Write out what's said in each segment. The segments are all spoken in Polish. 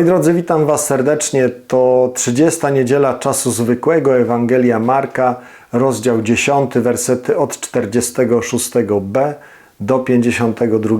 Moi drodzy, witam Was serdecznie. To 30 niedziela czasu zwykłego Ewangelia Marka, rozdział 10, wersety od 46b do 52.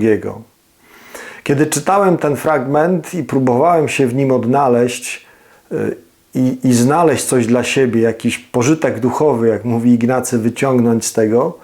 Kiedy czytałem ten fragment i próbowałem się w nim odnaleźć y, i, i znaleźć coś dla siebie, jakiś pożytek duchowy, jak mówi Ignacy, wyciągnąć z tego,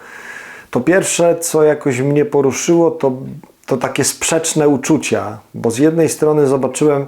to pierwsze, co jakoś mnie poruszyło, to, to takie sprzeczne uczucia, bo z jednej strony zobaczyłem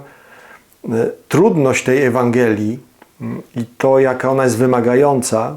trudność tej Ewangelii y, i to, jaka ona jest wymagająca,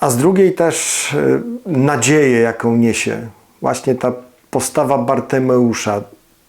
a z drugiej też y, nadzieję, jaką niesie. Właśnie ta postawa Bartemeusza,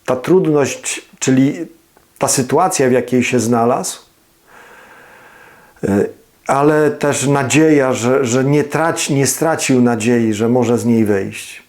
ta trudność, czyli ta sytuacja, w jakiej się znalazł, y, ale też nadzieja, że, że nie, traci, nie stracił nadziei, że może z niej wyjść.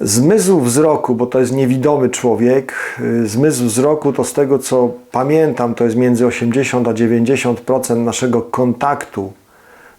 Zmysł wzroku, bo to jest niewidomy człowiek, y, zmysł wzroku to z tego co pamiętam, to jest między 80 a 90% naszego kontaktu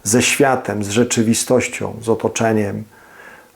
ze światem, z rzeczywistością, z otoczeniem,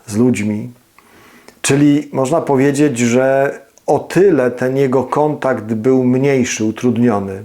z ludźmi. Czyli można powiedzieć, że o tyle ten jego kontakt był mniejszy, utrudniony.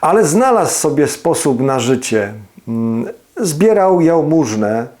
Ale znalazł sobie sposób na życie. Mm, Zbierał jałmużnę.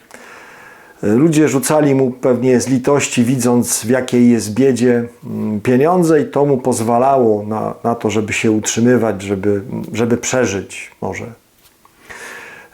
Ludzie rzucali mu pewnie z litości, widząc w jakiej jest biedzie mm, pieniądze, i to mu pozwalało na, na to, żeby się utrzymywać, żeby, żeby przeżyć może.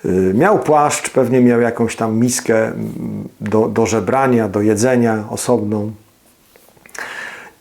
Y, Miał płaszcz, pewnie miał jakąś tam miskę mm, do, do żebrania, do jedzenia osobną.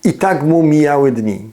I tak mu mijały dni.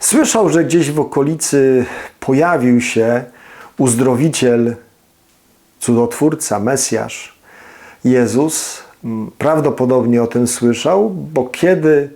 Słyszał, że gdzieś w okolicy pojawił się uzdrowiciel, cudotwórca, Mesjasz, Jezus. Mm, Prawdopodobnie o tym słyszał, bo kiedy,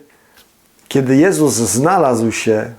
kiedy Jezus znalazł się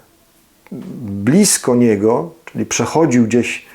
blisko niego, czyli przechodził gdzieś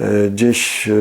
e, gdzieś e,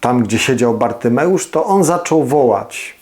tam, gdzie siedział Bartymeusz, to on zaczął wołać.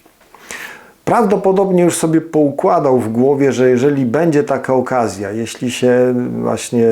Prawdopodobnie już sobie poukładał w głowie, że jeżeli będzie taka okazja, jeśli się właśnie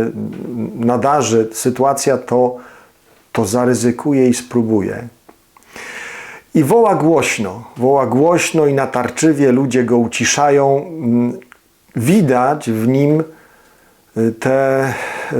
nadarzy sytuacja, to, to zaryzykuje i spróbuje. I woła głośno, woła głośno i natarczywie, ludzie go uciszają. Mm, Widać w nim y, tę y,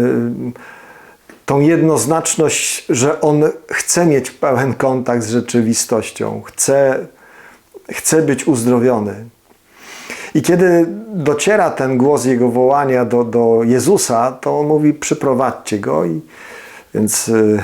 tą jednoznaczność, że on chce mieć pełen kontakt z rzeczywistością, chce, chce być uzdrowiony. I kiedy dociera ten głos jego wołania do, do Jezusa, to on mówi: Przyprowadźcie go. I, więc y,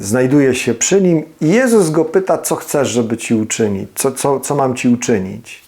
znajduje się przy nim, i Jezus go pyta: Co chcesz, żeby ci uczynić? Co, co, co mam ci uczynić?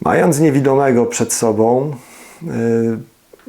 Mając niewidomego przed sobą, y,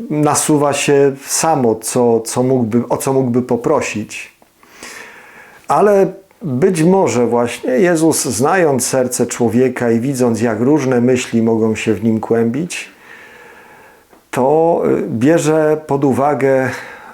nasuwa się samo, co, co mógłby, o co mógłby poprosić. Ale być może właśnie Jezus, znając serce człowieka i widząc, jak różne myśli mogą się w nim kłębić, to y, bierze pod uwagę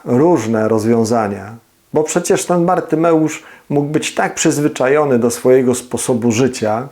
różne rozwiązania. Bo przecież ten Bartymeusz mógł być tak przyzwyczajony do swojego sposobu życia,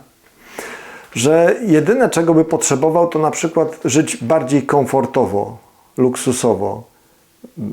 że jedyne czego by potrzebował, to na przykład żyć bardziej komfortowo, luksusowo,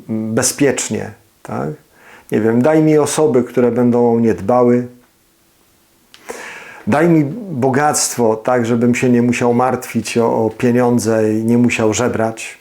bezpiecznie. Tak? Nie wiem, daj mi osoby, które będą o mnie dbały. Daj mi bogactwo, tak, żebym się nie musiał martwić o, o pieniądze i nie musiał żebrać.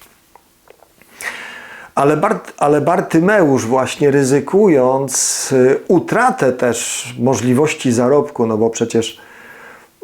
Ale, Bart, ale Bartymeusz właśnie ryzykując y, utratę też możliwości zarobku, no bo przecież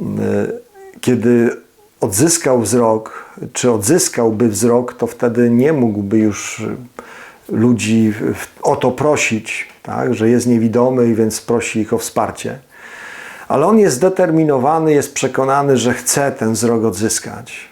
y, kiedy odzyskał wzrok, czy odzyskałby wzrok, to wtedy nie mógłby już y, ludzi o to prosić, tak, że jest niewidomy i więc prosi ich o wsparcie. Ale on jest zdeterminowany, jest przekonany, że chce ten wzrok odzyskać.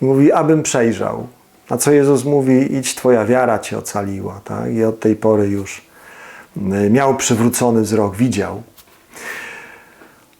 Mówi, abym przejrzał. Na co Jezus mówi, idź, twoja wiara cię ocaliła. Tak? I od tej pory już y, miał przywrócony wzrok, widział.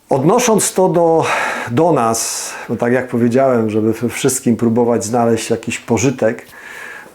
Odnosząc to do, do nas, no tak jak powiedziałem, żeby we wszystkim próbować znaleźć jakiś pożytek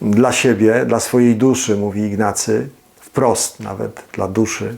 dla siebie, dla swojej duszy, mówi Ignacy, wprost nawet dla duszy,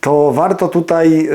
to warto tutaj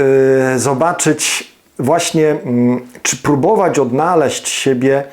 y, zobaczyć właśnie, mm, czy próbować odnaleźć siebie,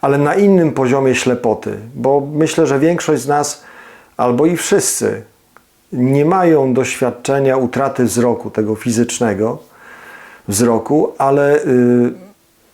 ale na innym poziomie ślepoty, bo myślę, że większość z nas, albo i wszyscy, nie mają doświadczenia utraty wzroku, tego fizycznego wzroku, ale y,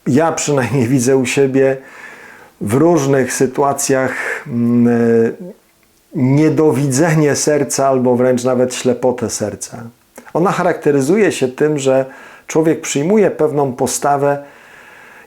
ja przynajmniej widzę u siebie w różnych sytuacjach mm, y, niedowidzenie serca albo wręcz nawet ślepotę serca. Ona charakteryzuje się tym, że człowiek przyjmuje pewną postawę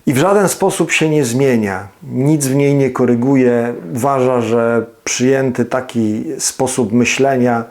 i w żaden sposób się nie zmienia, nic w niej nie koryguje, uważa, że przyjęty taki sposób myślenia,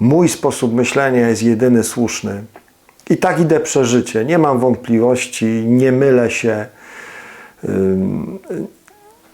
mój sposób myślenia jest jedyny słuszny. I tak idę przeżycie, nie mam wątpliwości, nie mylę się.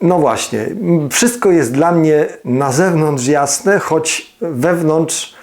No właśnie, wszystko jest dla mnie na zewnątrz jasne, choć wewnątrz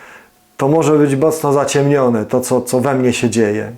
to może być mocno zaciemnione, to co, co we mnie się dzieje.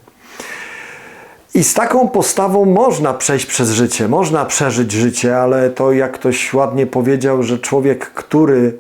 I z taką postawą można przejść przez życie, można przeżyć życie, ale to jak ktoś ładnie powiedział, że człowiek, który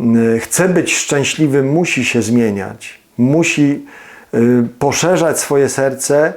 y, chce być szczęśliwy, musi się zmieniać, musi y, poszerzać swoje serce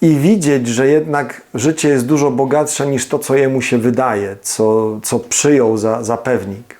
i widzieć, że jednak życie jest dużo bogatsze niż to, co jemu się wydaje, co, co przyjął za, za pewnik.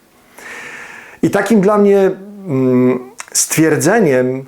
I takim dla mnie mm, stwierdzeniem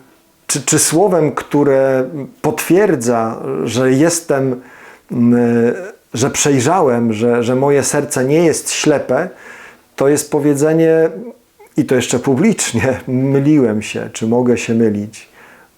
czy, czy słowem, które potwierdza, że jestem, że przejrzałem, że, że moje serce nie jest ślepe, to jest powiedzenie, i to jeszcze publicznie, myliłem się, czy mogę się mylić.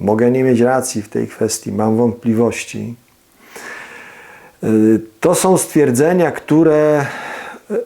Mogę nie mieć racji w tej kwestii, mam wątpliwości. Y, to są stwierdzenia, które y,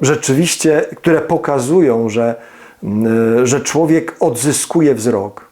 rzeczywiście, które pokazują, że, y, że człowiek odzyskuje wzrok.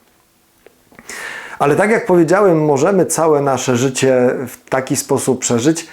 Ale tak jak powiedziałem, możemy całe nasze życie w taki sposób przeżyć,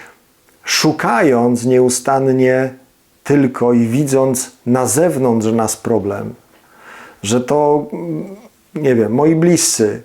szukając nieustannie tylko i widząc na zewnątrz nas problem. Że to, nie wiem, moi bliscy,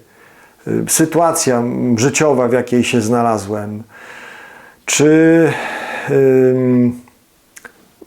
y, sytuacja życiowa, w jakiej się znalazłem, czy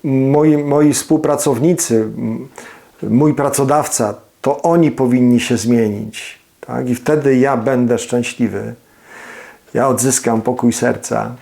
moi, moi współpracownicy, mój pracodawca, to oni powinni się zmienić tak? I wtedy ja będę szczęśliwy. Ja odzyskam pokój serca.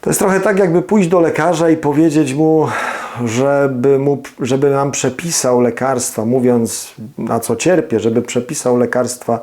To jest trochę tak, jakby pójść do lekarza i powiedzieć mu, żeby, mu, żeby nam przepisał lekarstwa, mówiąc na co cierpię, żeby przepisał lekarstwa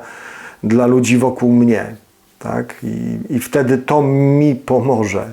dla ludzi wokół mnie. Tak? I, I wtedy to mi pomoże.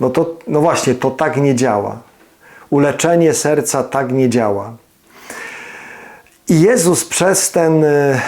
No to, no właśnie, to tak nie działa. Uleczenie serca tak nie działa. I Jezus przez, ten, e,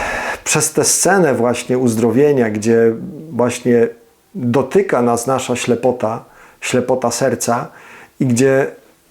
przez tę scenę właśnie uzdrowienia, gdzie właśnie dotyka nas nasza ślepota, ślepota serca i gdzie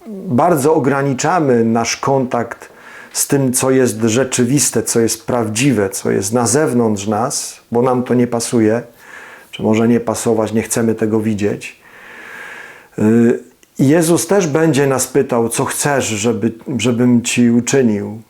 bardzo ograniczamy nasz kontakt z tym, co jest rzeczywiste, co jest prawdziwe, co jest na zewnątrz nas, bo nam to nie pasuje, czy może nie pasować, nie chcemy tego widzieć. E, Jezus też będzie nas pytał, co chcesz, żeby, żebym ci uczynił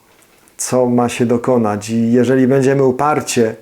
co ma się dokonać. I jeżeli będziemy uparcie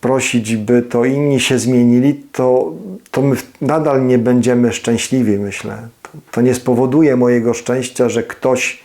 prosić, by to inni się zmienili, to, to my nadal nie będziemy szczęśliwi, myślę. To, to nie spowoduje mojego szczęścia, że ktoś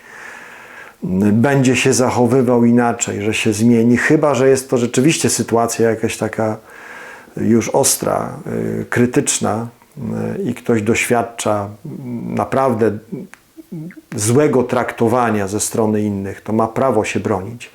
będzie się zachowywał inaczej, że się zmieni, chyba że jest to rzeczywiście sytuacja jakaś taka już ostra, y, krytyczna y, i ktoś doświadcza naprawdę złego traktowania ze strony innych, to ma prawo się bronić.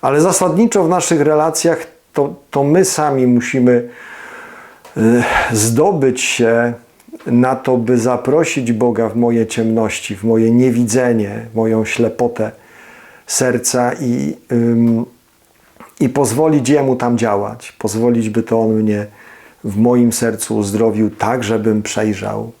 Ale zasadniczo w naszych relacjach to, to my sami musimy y, zdobyć się na to, by zaprosić Boga w moje ciemności, w moje niewidzenie, moją ślepotę serca i, i pozwolić Jemu tam działać. Pozwolić, by to On mnie w moim sercu uzdrowił tak, żebym przejrzał.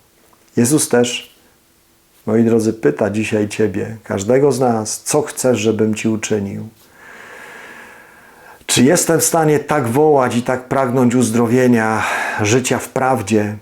Jezus też moi drodzy, pyta dzisiaj Ciebie, każdego z nas, co chcesz, żebym Ci uczynił? Czy jestem w stanie tak wołać i tak pragnąć uzdrowienia, życia w prawdzie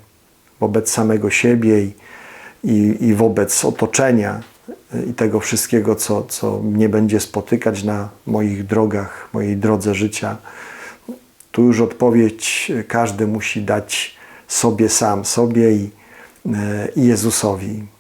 wobec samego siebie i, i, i wobec otoczenia i tego wszystkiego, co, co mnie będzie spotykać na moich drogach, mojej drodze życia? Tu już odpowiedź każdy musi dać sobie sam, sobie i, i Jezusowi.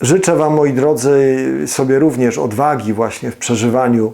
Życzę Wam, moi drodzy, sobie również odwagi właśnie w przeżywaniu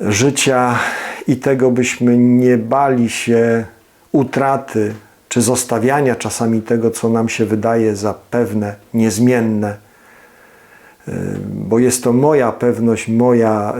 życia i tego, byśmy nie bali się utraty czy zostawiania czasami tego, co nam się wydaje za pewne, niezmienne, bo jest to moja pewność, moja,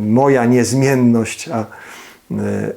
moja niezmienność, a,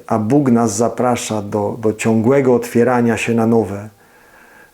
a Bóg nas zaprasza do, do ciągłego otwierania się na nowe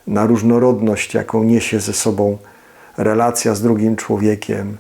na różnorodność, jaką niesie ze sobą relacja z drugim człowiekiem,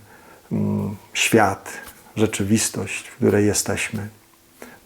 mm, świat, rzeczywistość, w której jesteśmy.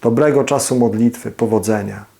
Dobrego czasu modlitwy, powodzenia.